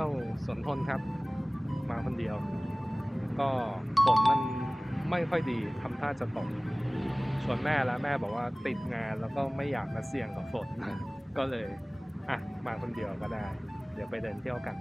ยวสวนทนครับ มาคนเดียว ก็ฝนมันไม่ค่อยดีทำท่าจะตกชวนแม่แล้วแม่บอกว่าติดงานแล้วก็ไม่อยากมาเสี่ยงกับฝนก็เลยอะมาคนเดียวก็ได้ เดี๋ยวไปเดินเที่ยวกัน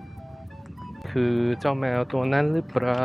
คือเจ้าแมวตัวนั้นหรือเปล่า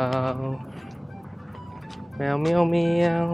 แมวเมียวเมียว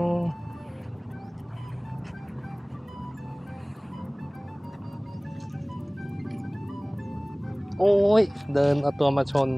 โอ้ย เดินเอาตัวมาชน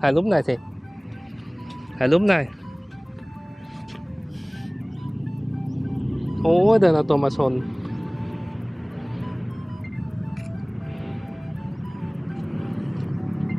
ถ่ายรูปหน่อยสิ ถ่ายรูปหน่อย โอ้ย เดินเอาตัวมาชน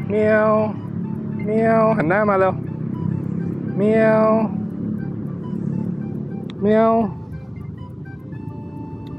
เมียวเมียวหันหน้ามาเร็วเมียว เมียว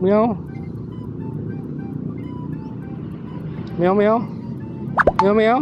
เมียว เมียวเมียว เมียวเมียว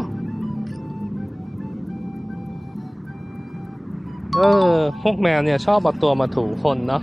เออ พวกแมวเนี่ยชอบเอาตัวมาถูคนเนาะ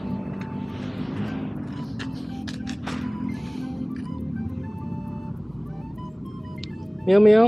เมียวเมียว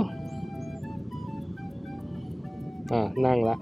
อ่า นั่งละ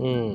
อืม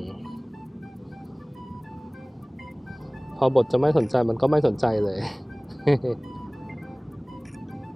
พอบทจะไม่สนใจมันก็ไม่สนใจเลย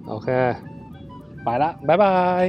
โอเค ไปละบ๊ายบาย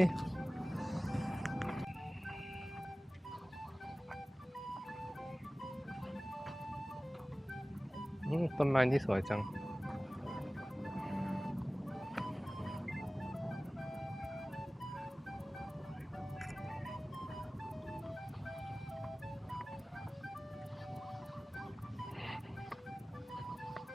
ต้นไม้ที่สวยจัง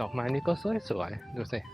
ดอกไม้นี่ก็สวยๆ ดูสิ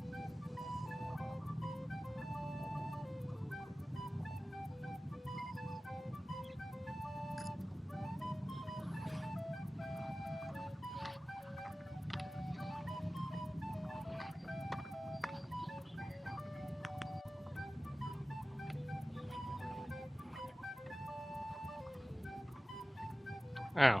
อ้าว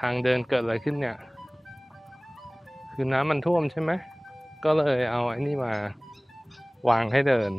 ทางเดินเกิดอะไรขึ้นเนี่ย คือน้ำมันท่วมใช่ไหม ก็เลยเอาไอ้นี่มาวางให้เดิน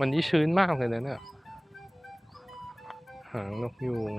วันนี้ชื้นมากเลยนะเนี่ย หางนกยูง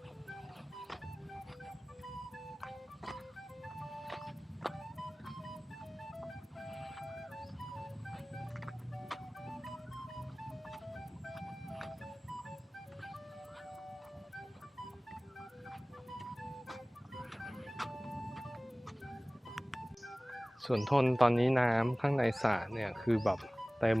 ส่วนทนตอนนี้น้ำข้างในสระเนี่ยคือแบบเต็ม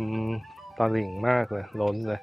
ตลิ่งมากเลยล้นเลย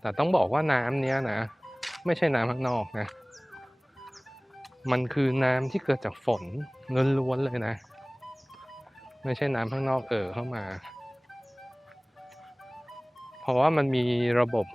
แต่ต้องบอกว่าน้ำเนี้ยนะ ไม่ใช่น้ำข้างนอกนะ มันคือน้ำที่เกิดจากฝนล้วนๆเลยนะ ไม่ใช่น้ำข้างนอกเอ่อเข้ามา เพราะว่ามันมีระบบ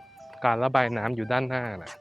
การระบายน้ำอยู่ด้านหน้านะ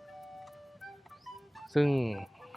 ซึ่ง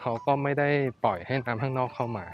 เขาก็ไม่ได้ปล่อยให้น้ำข้างนอกเข้ามา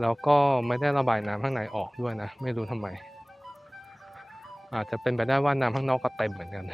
แล้วก็ไม่ได้ระบายน้ำข้างในออกด้วยนะ ไม่รู้ทำไม อาจจะเป็นไปได้ว่าน้ำข้างนอกก็เต็มเหมือนกัน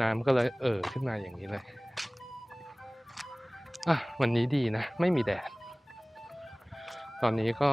น้ำก็เลยเอ่อขึ้นมาอย่างนี้เลยอะวันนี้ดีนะ ไม่มีแดด ตอนนี้ก็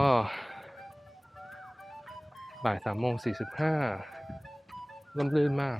บ่ายสามโมงสี่สิบห้าร่มรื่นมาก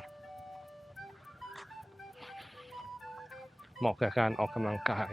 เหมาะกับการออกกำลังกาย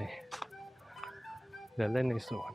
เดินเล่นในสวน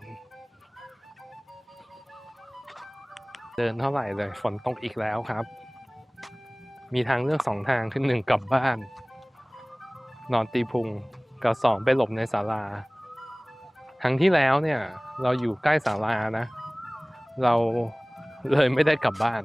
เดินเท่าไหร่เลยฝนตกอีกแล้วครับ มีทางเลือกสองทางคือหนึ่งกลับบ้าน นอนตีพุงกับสองไปหลบในศาลาครั้งที่แล้วเนี่ย เราอยู่ใกล้ศาลานะ เราเลยไม่ได้กลับบ้าน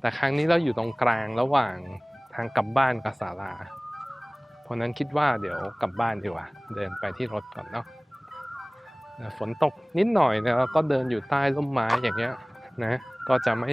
แต่ครั้งนี้เราอยู่ตรงกลางระหว่างทางกลับบ้านกับศาลา เพราะนั้นคิดว่าเดี๋ยวกลับบ้านดีกว่า เดินไปที่รถก่อนเนาะฝนตกนิดหน่อยเนี่ยเราก็เดินอยู่ใต้ร่มไม้อย่างเงี้ยนะก็จะไม่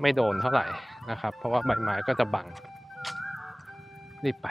ไม่โดนเท่าไหร่นะครับ เพราะว่าใบไม้ก็จะบังรีบไป